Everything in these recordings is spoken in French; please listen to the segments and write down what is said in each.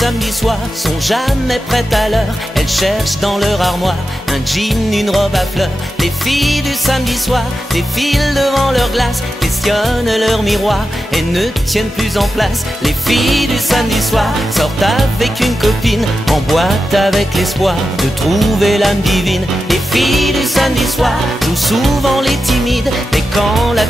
Samedi soir sont jamais prêtes à l'heure. Elles cherchent dans leur armoire un jean, une robe à fleurs. Les filles du samedi soir défilent devant leur glace, questionnent leur miroir et ne tiennent plus en place. Les filles du samedi soir sortent avec une copine en boîte avec l'espoir de trouver l'âme divine. Les filles du samedi soir jouent souvent les timides, mais quand la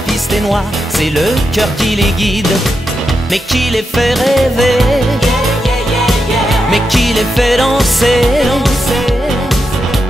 piste est noire, c'est le cœur qui les guide mais qui les fait rêver, mais qui les fait danser,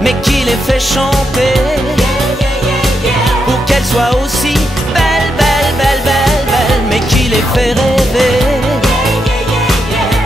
mais qui les fait chanter, pour qu'elles soient aussi belles, belles, belles, belles, belles, mais qui les fait rêver,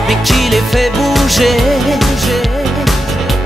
mais qui les fait bouger,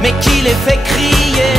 mais qui les fait crier,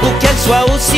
pour qu'elles soient aussi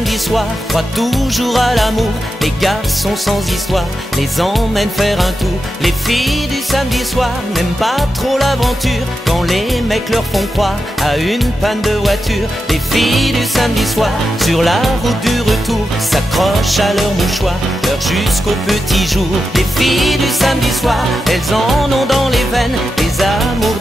samedi soir croient toujours à l'amour. Les garçons sans histoire les emmènent faire un tour. Les filles du samedi soir n'aiment pas trop l'aventure quand les mecs leur font croire à une panne de voiture. Les filles du samedi soir sur la route du retour s'accrochent à leur mouchoir, leur jusqu'au petit jour. Les filles du samedi soir, elles en ont dans les veines des amours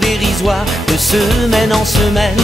dérisoires de semaine en semaine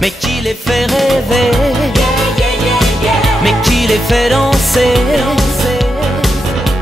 mais qui les fait rêver, les fait danser,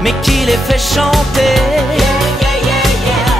mais qui les fait chanter,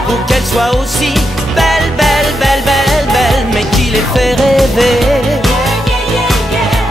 pour qu'elles soient aussi belles, belles, belles, belles, belles, mais qui les fait rêver,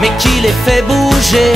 mais qui les fait bouger,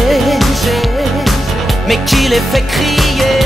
mais qui les fait crier,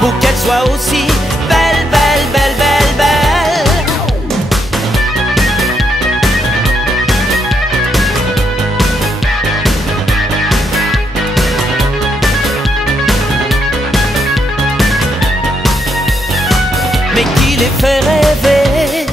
pour qu'elles soient aussi les fait rêver,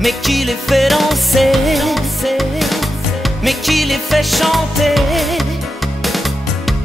mais qui les fait danser, mais qui les fait chanter,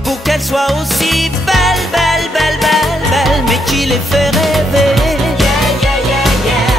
pour qu'elles soient aussi belles, belles, belles, belles, belles, mais qui les fait rêver,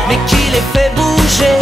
mais qui les fait bouger,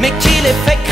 mais qui les fait